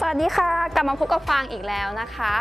สวัสดีค่ะ กลับมาพบกับฟางอีกแล้วนะคะ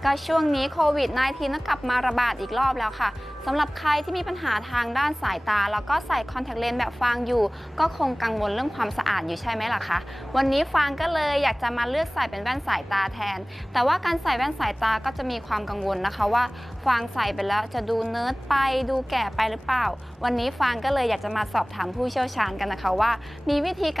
ก็ช่วงนี้โควิด -19 ก็กลับมาระบาดอีกรอบแล้วค่ะสำหรับใครที่มีปัญหาทางด้านสายตา แล้วก็ใส่คอนแทคเลนส์แบบฟางอยู่ ก็คงกังวลเรื่องความสะอาดอยู่ใช่ไหมล่ะคะ วันนี้ฟางก็เลยอยากจะมาเลือกใส่เป็นแว่นสายตาแทน แต่ว่าการใส่แว่นสายตาก็จะมีความกังวลนะคะว่า ฟางใส่ไปแล้วจะดูเนิร์ดไปดูแก่ไปหรือเปล่า วันนี้ฟางก็เลยอยากจะมาสอบถามผู้เชี่ยวชาญกันนะคะว่า มีวิธีก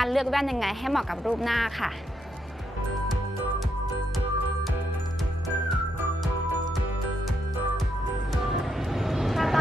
ารเลือกแว่นยังไงให้เหมาะกับรูปหน้าค่ะ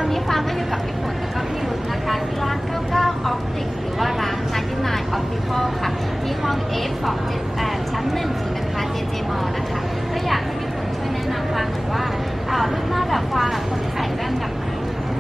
ค่ะตอนนี้ฟางก็อยู่กับพี่ฝนแล้วก็พี่รุ้นนะคะที่ร้าน 99 Optic หรือว่าร้าน99 Optical ค่ะ ที่ห้อง F278 ชั้น1ศูนย์การค้า JJ Mall นะคะ ก็อยากให้พี่ฝนช่วยแนะนำฟางหน่อยว่าอ่ารูปหน้าแบบฟางคนใส่แว่นแบบไหน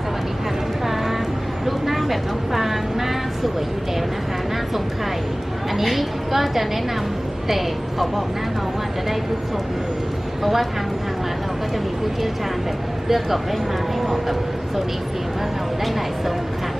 สวัสดีค่ะน้องฟางรูปหน้าแบบน้องฟางหน้าสวยอยู่แล้วนะคะ หน้าทรงไข่ อันนี้ก็จะแนะนำ ขอบอกหน้าน้องอะจะได้ทุกทรงเลยเพราะว่าทางทางร้านเราก็จะมีผู้เชี่ยวชาญแบบเลือกกรอบแว่นมาให้เหมาะกับโซนเอเชียว่าเราได้หลายทรงค่ะ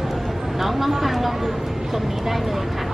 น้องน้องฟางลองดูทรงนี้ได้เลยค่ะ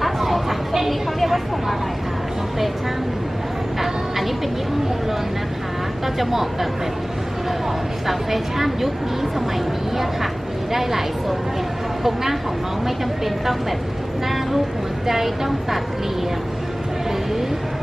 อะใช่ค่ะตรงนี้เขาเรียกว่าทรงอะไรคะทรงแฟชั่นค่ะอันนี้เป็นยี่ห้อโมลอนนะคะ ก็จะเหมาะกับแบบเอ่อสาวแฟชั่นยุคนี้สมัยนี้อะค่ะ มีได้หลายทรงเนี่ยโครงหน้าของน้องไม่จำเป็นต้องแบบหน้ารูปหัวใจต้องตัดเหลี่ยมห รือ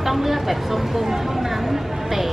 ต้องเลือกแบบทรงกลมเท่านั้น แต่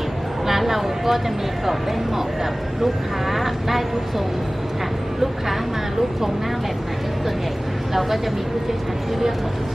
ร้านเราก็จะมีกรอบแว่นเหมาะกับลูกค้าได้ทุกทรงค่ะ ลูกค้ามาลูกโครงหน้าแบบไหนส่วนใหญ่ เราก็จะมีผู้เชี่ยวชาญที่เลือกหมดทุก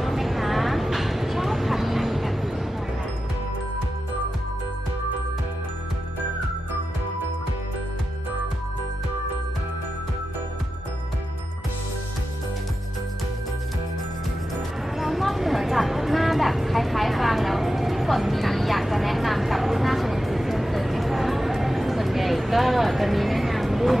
จะมีแนะนำรุ่น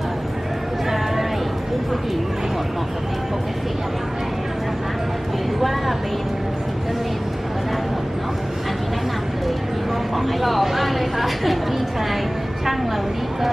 เอ่อผู้ชายรุ่นผู้หญิงมีหมดเหมาะกับในโฟกัสสีอะไรอย่างเงี้ยนะคะหรือว่าเป็นซิงเกิลเลนก็ได้หมดเนาะอันนี้แนะนำเลยที่ห้องของไอหล่อมากเลยค่ะอย่างที่ชายช่างเรานี่ก็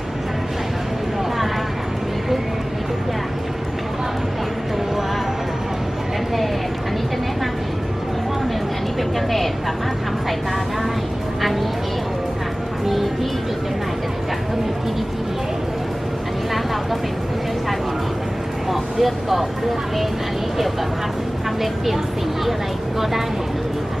เลือกกรอบเลือกเลนอันนี้เกี่ยวกับทำทำเลนเปลี่ยนสีอะไรก็ได้หมดเลยค่ะ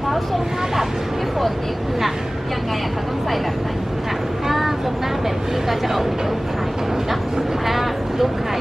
แล้วทรงหน้าแบบพี่ฝนนี่คือค่ะยังไงอะคะต้องใส่แบบไหนค่ะ ถ้าทรงหน้าแบบที่ก็จะออกเป็นรูปไข่นะถ้ารูปไข่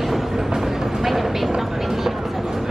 ไม่จำเป็นต้องเป็นที่เสมอไ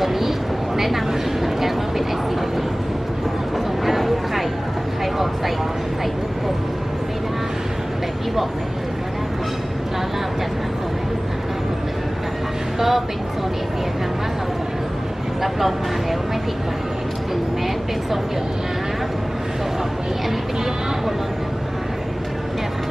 ตัวนี้แนะนำอีกเหมือนกันว่าเป็นไอซีดีทรงหน้ารูปไข่ใครบอกใส่ใส่รูปกลมไม่ได้แต่พี่บอกได้เลยว่าได้หมดแล้วเราจัดหาทรงให้ลูกค้าได้หมดเลยนะคะก็เป็นโซนเอเชียทางบ้านเราหมดเลยรับรองมาแล้วไม่ผิดหวังถึงแม้เป็นทรงเหยิงนะทรงออกนี้อันนี้เป็นยี่ห้อโบลอนนะคะเนี่ยค่ะ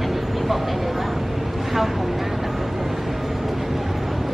อันนี้พี่บอกได้เลยว่า เข้าของหน้ากับทุกคน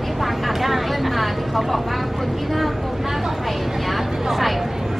ที่ฟังอ่านเพื่อนมาที่เขาบอกว่าคนที่หน้าคมหน้าไข่อย่างเงี้ยใส่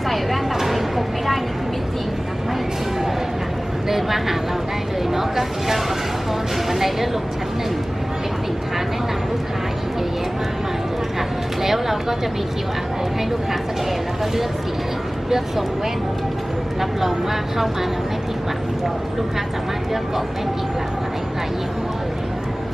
ใส่แว่นแบบเลนส์คมไม่ได้นี่คือไม่จริงนะ ไม่จริงเลยค่ะ เดิน มาหาเราได้เลยเนาะก็เก้าออฟฟิคอนบันไดเลื่อนลงชั้นหนึ่งเป็นสินค้าแนะนำลูกค้าอีกเยอะแยะมากมายเลยค่ะ แล้วเราก็จะมี QR code ให้ลูกค้าสแกนแล้วก็เลือกสีเลือกทรงแว่น รับรองว่าเข้ามาแล้วไม่ผิดหวังลูกค้าสามารถเลือกกรอบแว่นอีกหลากหลายหลายยี่ห้อเลย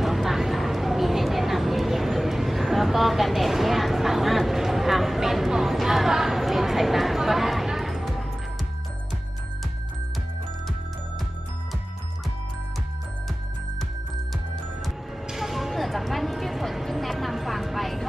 น้องฟางค่ะมีให้แนะนำเยอะแยะเลยแล้วก็กันแดดเนี่ยสามารถทำเป็นเอ่อเลนสายตา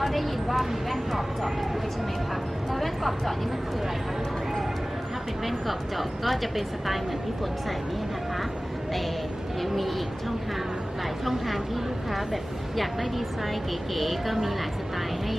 ไปก็ได้ยินว่ามีแว่นกรอบเจาะอีกด้วยใช่ไหมคะแล้วแว่นกรอบเจาะนี่มันคืออะไรคะถ้าเป็นแว่นกรอบเจาะก็จะเป็นสไตล์เหมือนที่ฝนใส่นี่นะคะ แต่ยังมีอีกช่องทางหลายช่องทางที่ลูกค้าแบบอยากได้ดีไซน์เก๋ๆก็มีหลายสไตล์ให้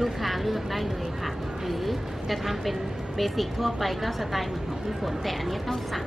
ลูกค้าเลือกได้เลยค่ะ หรือจะทำเป็นเบสิกทั่วไปก็สไตล์เหมือนของพี่ฝน แต่อันนี้ต้องสั่ง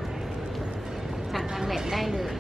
สั่งทางแลบได้เลย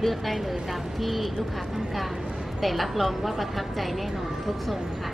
เลือกได้เลยตามที่ลูกค้าต้องการ แต่รับรองว่าประทับใจแน่นอนทุกทรงค่ะ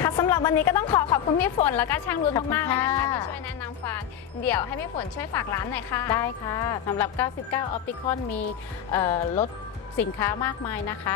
ค่ะสำหรับวันนี้ก็ต้องขอขอบคุณพี่ฝนแล้วก็ช่างรุ่นขอบคุณมากๆเลยนะคะค่ะที่ช่วยแนะนำฟางเดี๋ยวให้พี่ฝนช่วยฝากร้านหน่อยค่ะ ได้ค่ะสำหรับ 99 Opticon มีเอ่อลดสินค้ามากมายนะคะ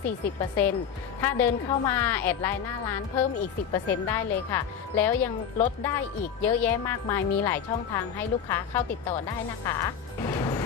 30-40%ถ้าเดินเข้ามาแอดไลน์หน้าร้านเพิ่มอีก 10%ได้เลยค่ะ แล้วยังลดได้อีกเยอะแยะมากมายมีหลายช่องทางให้ลูกค้าเข้าติดต่อได้นะคะ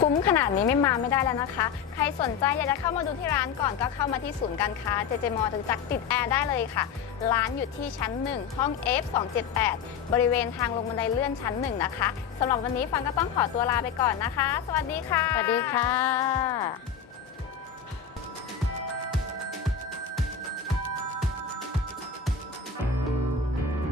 คุ้มขนาดนี้ไม่มาไม่ได้แล้วนะคะ ใครสนใจอยากจะเข้ามาดูที่ร้านก่อนก็เข้ามาที่ศูนย์การค้าเจเจมอถึงจักติดแอร์ได้เลยค่ะ ร้านอยู่ที่ชั้น 1 ห้อง F278 บริเวณทางลงบันไดเลื่อนชั้น 1 นะคะสำหรับวันนี้ฟังก็ต้องขอตัวลาไปก่อนนะคะ สวัสดีค่ะ สวัสดีค่ะ